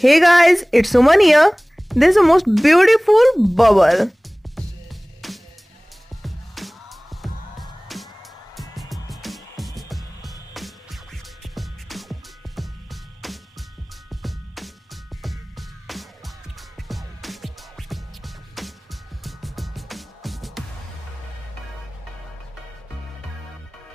Hey guys, it's Suman here. This is the most beautiful bubble.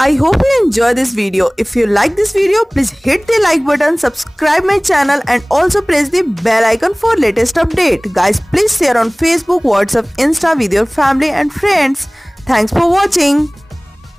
I hope you enjoy this video. If you like this video, please hit the like button, subscribe my channel and also press the bell icon for latest update. Guys, please share on Facebook, WhatsApp, Insta with your family and friends. Thanks for watching.